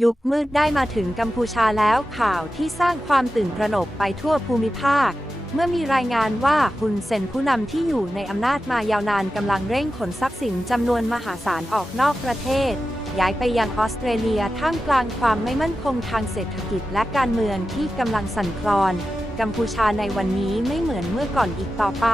ยุคมืดได้มาถึงกัมพูชาแล้วข่าวที่สร้างความตื่นตระหนกไปทั่วภูมิภาค เมื่อมีรายงานว่าฮุนเซนผู้นำที่อยู่ในอำนาจมายาวนานกำลังเร่งขนทรัพย์สินจำนวนมหาศาลออกนอกประเทศ ย้ายไปยังออสเตรเลียท่ามกลางความไม่มั่นคงทางเศรษฐกิจและการเมืองที่กำลังสั่นคลอน กัมพูชาในวันนี้ไม่เหมือนเมื่อก่อนอีกต่อไป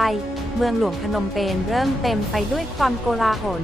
เมืองหลวงพนมเปญเริ่มเต็มไปด้วยความโกลาหล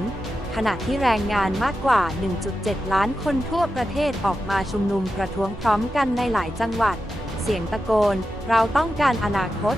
ขณะที่แรงงานมากกว่า 1.7 ล้านคนทั่วประเทศออกมาชุมนุมประท้วงพร้อมกันในหลายจังหวัด เสียงตะโกน เราต้องการอนาคต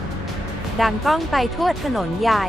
ดังก้องไปทั่วถนนใหญ่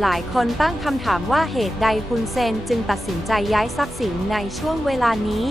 หลายคนตั้งคำถามว่าเหตุใดฮุนเซนจึงตัดสินใจย้ายทรัพย์สินในช่วงเวลานี้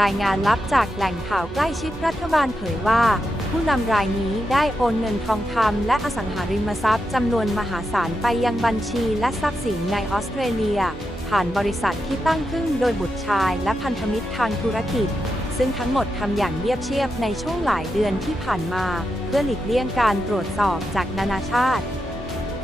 รายงานลับจากแหล่งข่าวใกล้ชิดรัฐบาลเผยว่าผู้นำรายนี้ได้โอนเงินทองคำและอสังหาริมทรัพย์จำนวนมหาศาลไปยังบัญชีและทรัพย์สินในออสเตรเลีย ผ่านบริษัทที่ตั้งขึ้นโดยบุตรชายและพันธมิตรทางธุรกิจ ซึ่งทั้งหมดทำอย่างเรียบเชียบในช่วงหลายเดือนที่ผ่านมา เพื่อหลีกเลี่ยงการตรวจสอบจากนานาชาติ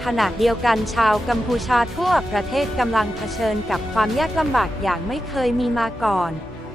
ขณะเดียวกันชาวกัมพูชาทั่วประเทศกำลังเผชิญกับความยากลำบากอย่างไม่เคยมีมาก่อน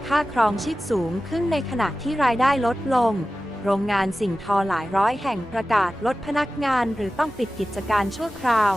ค่าครองชีพสูงขึ้นในขณะที่รายได้ลดลงโรงงานสิ่งทอหลายร้อยแห่งประกาศลดพนักงานหรือต้องปิดกิจการชั่วคราว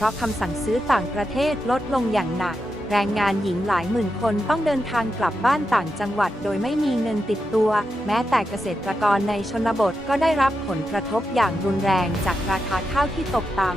เพราะคำสั่งซื้อต่างประเทศลดลงอย่างหนัก แรงงานหญิงหลายหมื่นคนต้องเดินทางกลับบ้านต่างจังหวัดโดยไม่มีเงินติดตัว แม้แต่เกษตรกรในชนบทก็ได้รับผลกระทบอย่างรุนแรงจากราคาข้าวที่ตกต่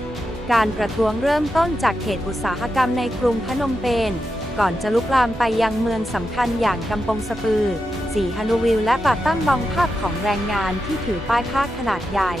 ำการประท้วงเริ่มต้นจากเขตอุตสาหกรรมในกรุงพนมเปญก่อนจะลุกลามไปยังเมืองสำคัญอย่างกำปงสปือ สีฮานูวิลและปาตั้งมองภาพของแรงงานที่ถือป้ายผ้าขนาดใหญ่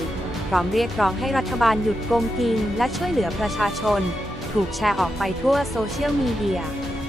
พร้อมเรียกร้องให้รัฐบาลหยุดโกงกินและช่วยเหลือประชาชน ถูกแชร์ออกไปทั่วโซเชียลมีเดีย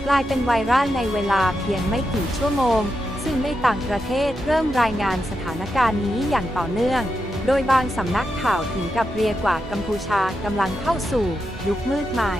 กลายเป็นไวรัลในเวลาเพียงไม่กี่ชั่วโมง ซึ่งในต่างประเทศเริ่มรายงานสถานการณ์นี้อย่างต่อเนื่อง โดยบางสำนักข่าวถึงกับเรียกว่ากัมพูชากำลังเข้าสู่ ยุคมืดใหม่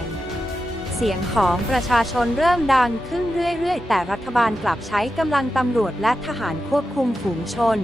เสียงของประชาชนเริ่มดังขึ้นเรื่อยๆ แต่รัฐบาลกลับใช้กำลังตำรวจและทหารควบคุมฝูงชน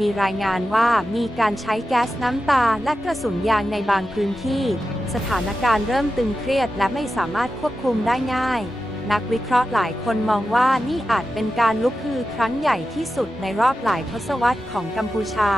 มีรายงานว่ามีการใช้แก๊สน้ำตาและกระสุนยางในบางพื้นที่ สถานการณ์เริ่มตึงเครียดและไม่สามารถควบคุมได้ง่าย นักวิเคราะห์หลายคนมองว่านี่อาจเป็นการลุกฮือครั้งใหญ่ที่สุดในรอบหลายทศวรรษของกัมพูชา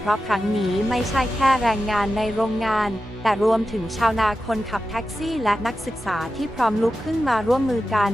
เพราะครั้งนี้ไม่ใช่แค่แรงงานในโรงงาน แต่รวมถึงชาวนาคนขับแท็กซี่และนักศึกษาที่พร้อมลุกขึ้นมาร่วมมือกัน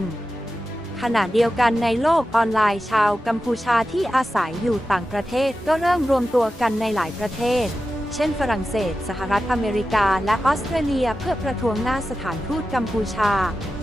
ขณะเดียวกันในโลกออนไลน์ชาวกัมพูชาที่อาศัยอยู่ต่างประเทศก็เริ่มรวมตัวกันในหลายประเทศ เช่นฝรั่งเศส สหรัฐอเมริกา และออสเตรเลียเพื่อประท้วงหน้าสถานทูตกัมพูชา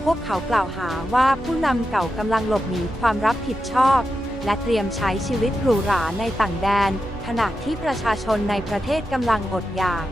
พวกเขากล่าวหาว่าผู้นำเก่ากำลังหลบหนีความรับผิดชอบ และเตรียมใช้ชีวิตหรูหราในต่างแดน ขณะที่ประชาชนในประเทศกำลังอดอยาก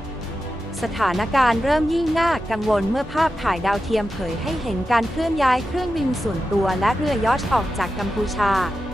สถานการณ์เริ่มยิ่งน่ากังวลเมื่อภาพถ่ายดาวเทียมเผยให้เห็นการเคลื่อนย้ายเครื่องบินส่วนตัวและเรือยอชออกจากกัมพูชา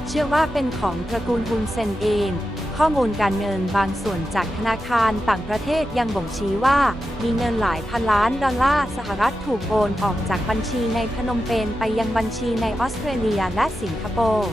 เชื่อว่าเป็นของตระกูลฮุนเซนเอง ข้อมูลการเงินบางส่วนจากธนาคารต่างประเทศยังบ่งชี้ว่า มีเงินหลายพันล้านดอลลาร์สหรัฐถูกโอนออกจากบัญชีในพนมเปญไปยังบัญชีในออสเตรเลียและสิงคโปร์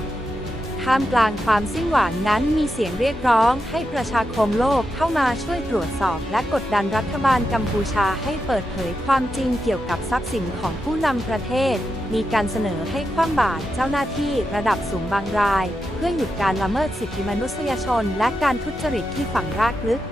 ท่ามกลางความสิ้นหวังนั้นมีเสียงเรียกร้องให้ประชาคมโลกเข้ามาช่วยตรวจสอบและกดดันรัฐบาลกัมพูชาให้เปิดเผยความจริงเกี่ยวกับทรัพย์สินของผู้นำประเทศ มีการเสนอให้คว่ำบาตรเจ้าหน้าที่ระดับสูงบางราย เพื่อหยุดการละเมิดสิทธิมนุษยชน และการทุจริตที่ฝังรากลึก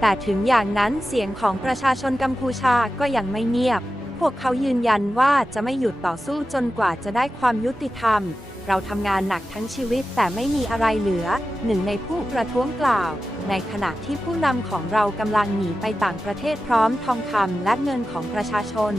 แต่ถึงอย่างนั้นเสียงของประชาชนกัมพูชาก็ยังไม่เงียบ พวกเขายืนยันว่าจะไม่หยุดต่อสู้จนกว่าจะได้ความยุติธรรม เราทำงานหนักทั้งชีวิตแต่ไม่มีอะไรเหลือ หนึ่งในผู้ประท้วงกล่าว ในขณะที่ผู้นำของเรากำลังหนีไปต่างประเทศพร้อมทองคำและเงินของประชาชน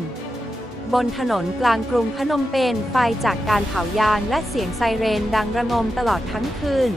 บนถนนกลางกรุงพนมเปญไฟจากการเผายางและเสียงไซเรนดังระงมตลอดทั้งคืน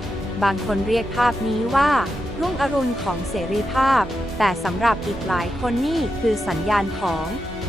บางคนเรียกภาพนี้ว่ารุ่งอรุณของเสรีภาพ แต่สำหรับอีกหลายคนนี่คือสัญญาณของ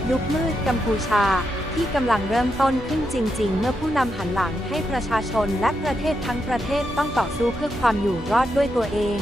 ยุคมืดกัมพูชา ที่กำลังเริ่มต้นขึ้นจริง ๆ เมื่อผู้นำหันหลังให้ประชาชนและประเทศทั้งประเทศต้องต่อสู้เพื่อความอยู่รอดด้วยตัวเอง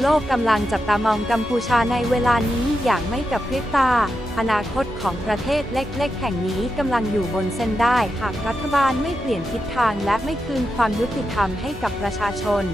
โลกกำลังจับตามองกัมพูชาในเวลานี้อย่างไม่กับพริบตา อนาคตของประเทศเล็ก ๆ แห่งนี้กำลังอยู่บนเส้นได้ หากรัฐบาลไม่เปลี่ยนทิศทางและไม่คืนความยุติธรรมให้กับประชาชน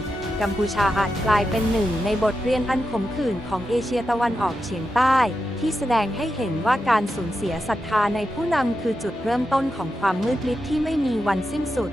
กัมพูชาอาจกลายเป็นหนึ่งในบทเรียนอันขมขื่นของเอเชียตะวันออกเฉียงใต้ ที่แสดงให้เห็นว่าการสูญเสียศรัทธาในผู้นำคือจุดเริ่มต้นของความมืดมิดที่ไม่มีวันสิ้นสุด